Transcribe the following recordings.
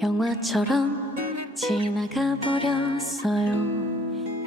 영화처럼 지나가 버렸어요.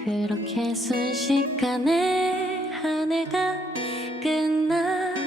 그렇게 순식간에 한 해가 끝나가요.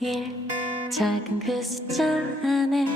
일 작은 그 숫자 안에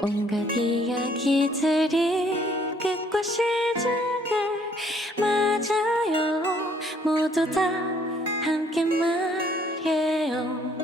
온갖 이야기들이 끝과 시작을 맞아요. 모두 다 함께 말이에요.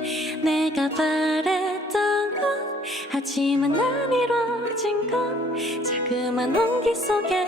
내가 바랬던 것. 하지만 안 이루어진 것. 자그만 온기 속에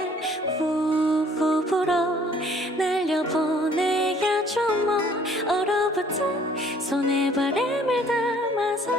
후후 불어 날려보내야죠 뭐. 얼어붙은 손에 바람을 담아서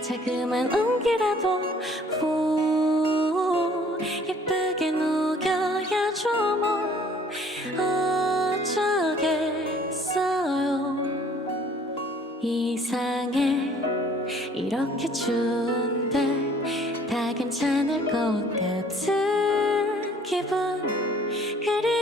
자그만 온기라도 후 예쁘게 녹여야죠 뭐 이상해. 이렇게 추운데 다 괜찮을 것 같은 기분. 그림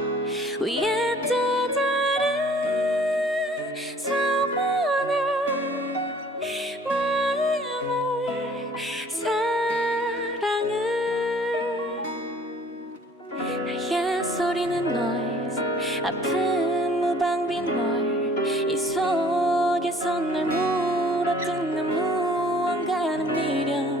소리는 noise. 아픈 무방비 널이 속에서 날 물어뜯는 무언가는 미련.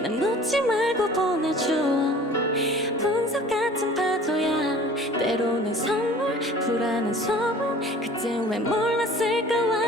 난 묻지 말고 보내줘 분석 같은 파도야. 때로는 선물 불안한 소문. 그땐 왜 몰랐을까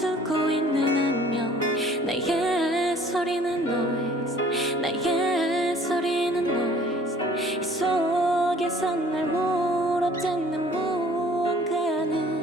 두고 있는 안녕. 나의 소리는 noise. 나의 소리는 noise. 이 속에서 날 물어뜯는 무언가는.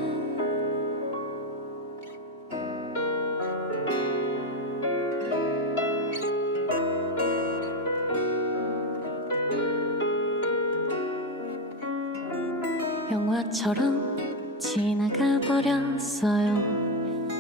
영화처럼 지나가 버렸어요.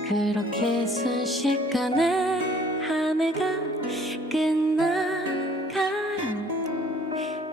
그렇게 순식간에 한 해가 끝나가요.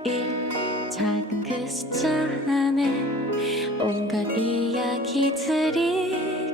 일 작은 그 숫자 안에 온갖 이야기들이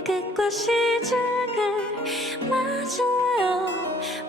끝과 시작을 맞아요.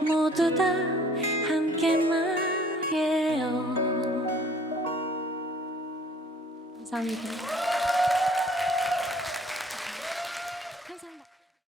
모두 다 함께 말이에요. 감사합니다.